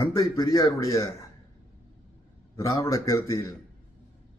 தந்தை பெரியாருடைய திராவிட கருத்தியில்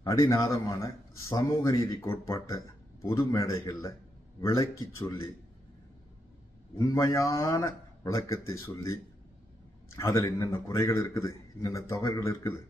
அடிநாதமான சமூக நீதி கோட்பாட்டை பொது மேடைகளில் விளக்கி சொல்லி உண்மையான விளக்கத்தை சொல்லி அதில் என்னென்ன குறைகள் இருக்குது என்னென்ன தவறுகள் இருக்குது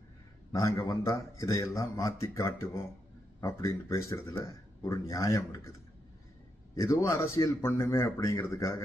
நாங்கள் வந்தால் இதையெல்லாம் மாற்றி காட்டுவோம் அப்படின்னு பேசுகிறதுல ஒரு நியாயம் இருக்குது. ஏதோ அரசியல் பண்ணுமே அப்படிங்கிறதுக்காக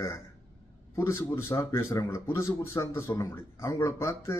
புதுசு புதுசாக பேசுகிறவங்கள புதுசு புதுசாக தான் சொல்ல முடியும். அவங்கள பார்த்து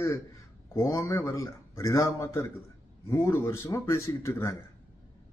கோவமே வரல. பரிதாபமாக தான் இருக்குது. நூறு வருஷமாக பேசிக்கிட்டு இருக்கிறாங்க.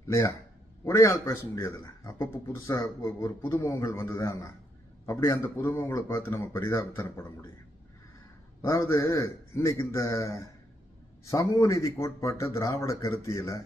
இல்லையா? ஒரே ஆள் பேச முடியாதுல்ல. அப்பப்போ புதுசாக ஒரு புதுமுகங்கள் வந்ததுன்னா அப்படி அந்த புதுமுகங்களை பார்த்து நம்ம பரிதாபத்தனப்பட முடியும். அதாவது இன்னைக்கு இந்த சமூக நீதி கோட்பாட்டை திராவிட கருத்தியில்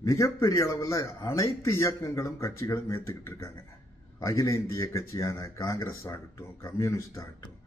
மிகப்பெரிய அளவில் அனைத்து இயக்கங்களும் கட்சிகளும் ஏற்றுக்கிட்டு இருக்காங்க. அகில இந்திய கட்சியான காங்கிரஸ் ஆகட்டும் கம்யூனிஸ்ட் ஆகட்டும்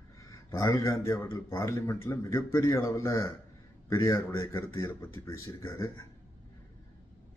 ராகுல் காந்தி அவர்கள் பார்லிமெண்ட்டில் மிகப்பெரிய அளவில் பெரியாருடைய கருத்தியலை பற்றி பேசியிருக்காரு.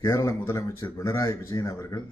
கேரள முதலமைச்சர் பினராயி விஜயன் அவர்கள்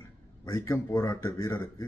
வைக்கம் போராட்ட வீரருக்கு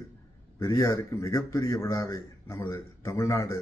பெரியாருக்கு மிகப்பெரிய விழாவை நமது தமிழ்நாடு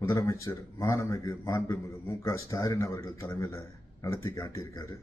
முதலமைச்சர் மானமிகு மாண்புமிகு மு க ஸ்டாலின் அவர்கள் தலைமையில் நடத்தி காட்டியிருக்காரு.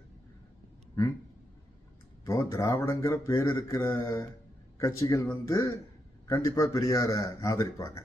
இப்போ திராவிடங்கிற பேர் இருக்கிற கட்சிகள் வந்து கண்டிப்பாக பெரியாரை ஆதரிப்பாங்க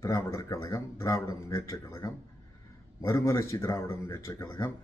திராவிடர் கழகம் திராவிட முன்னேற்றக் கழகம் மறுமலர்ச்சி திராவிட முன்னேற்றக் கழகம்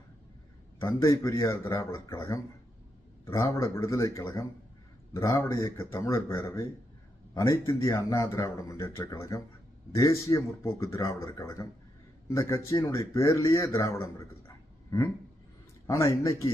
தந்தை பெரியார் திராவிடர் கழகம் திராவிட விடுதலை கழகம் திராவிட இயக்க தமிழர் பேரவை அனைத்திந்திய அண்ணா திராவிட முன்னேற்றக் கழகம் தேசிய முற்போக்கு திராவிடர் கழகம் இந்த கட்சியினுடைய பேர்லேயே திராவிடம் இருக்குது ம்? இன்னைக்கு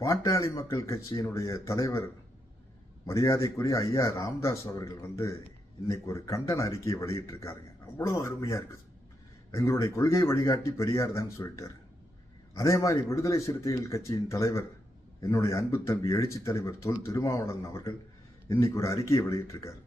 பாட்டாளி மக்கள் கட்சியினுடைய தலைவர் மரியாதைக்குரிய ஐயா ராம்தாஸ் அவர்கள் வந்து இன்னைக்கு ஒரு கண்டன அறிக்கையை வெளியிட்டிருக்காருங்க. அவ்வளோ அருமையாக இருக்குது. எங்களுடைய கொள்கை வழிகாட்டி பெரியார் தான் சொல்லிட்டாரு. அதே மாதிரி விடுதலை சிறுத்தைகள் கட்சியின் தலைவர் என்னுடைய அன்பு தம்பி எழுச்சி தலைவர் தொல் திருமாவளவன் அவர்கள் இன்னைக்கு ஒரு அறிக்கையை வெளியிட்டிருக்காரு.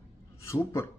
சூப்பர்.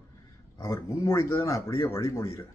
அவர் முன்மொழிந்ததை நான் அப்படியே வழிமொழிகிறேன்.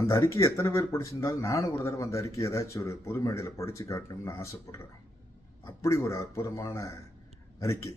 அந்த அறிக்கையை எத்தனை பேர் படிச்சிருந்தாலும் நானும் ஒரு தடவை அந்த அறிக்கையை ஏதாச்சும் ஒரு பொது மேடையில் படித்து காட்டணும்னு ஆசைப்படுறேன். அப்படி ஒரு அற்புதமான அறிக்கை.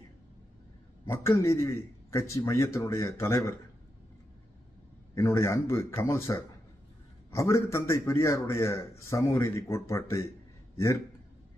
மக்கள் நீதி கட்சி மையத்தினுடைய தலைவர் என்னுடைய அன்பு கமல் சார் அவருக்கு தந்தை பெரியாருடைய சமூக நீதி கோட்பாட்டை ஏற்-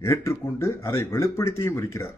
ஏற்றுக்கொண்டு அதை வெளிப்படுத்தியும் இருக்கிறார்.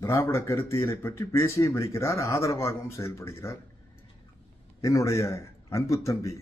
திராவிட கருத்தியலை பற்றி பேசியும் இருக்கிறார் ஆதரவாகவும் செயல்படுகிறார். என்னுடைய அன்பு தம்பி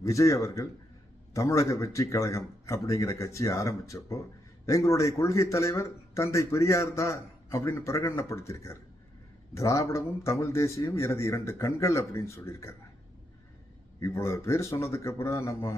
விஜய் அவர்கள் தமிழக வெற்றி கழகம் அப்படிங்கிற கட்சியை ஆரம்பித்தப்போ எங்களுடைய கொள்கை தலைவர் தந்தை பெரியார் தான். அப்படின்னு பிரகடனப்படுத்தியிருக்காரு. திராவிடமும் தமிழ் தேசியம் எனது இரண்டு கண்கள் அப்படின்னு சொல்லியிருக்காரு இவ்வளவு பேர் சொன்னதுக்கப்புறம் நம்ம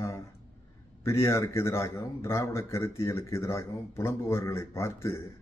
பெரியாருக்கு எதிராகவும் திராவிட கருத்தியலுக்கு எதிராகவும் புலம்புபவர்களை பார்த்து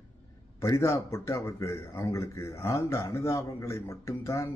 பரிதாபப்பட்டு அவர்கள் அவங்களுக்கு ஆழ்ந்த அனுதாபங்களை மட்டும்தான்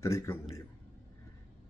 தெரிவிக்க முடியும்.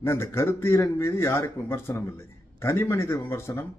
இந்த கருத்தியலின் மீது யாருக்கு விமர்சனம் இல்லை. தனி மனித விமர்சனம்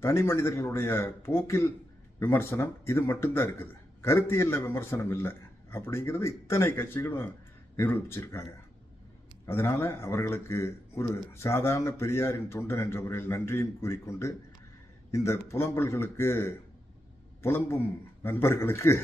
தனி மனிதர்களுடைய போக்கில் விமர்சனம் இது மட்டும்தான் இருக்குது. கருத்தியல்ல விமர்சனம் இல்லை அப்படிங்கிறது இத்தனை கட்சிகளும் நிரூபிச்சிருக்காங்க. அதனால் அவர்களுக்கு ஒரு சாதாரண பெரியாரின் தொண்டன் என்ற முறையில் நன்றியும் கூறிக்கொண்டு இந்த புலம்பல்களுக்கு புலம்பும் நண்பர்களுக்கு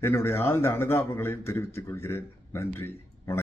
என்னுடைய ஆழ்ந்த அனுதாபங்களையும் தெரிவித்துக் கொள்கிறேன். நன்றி.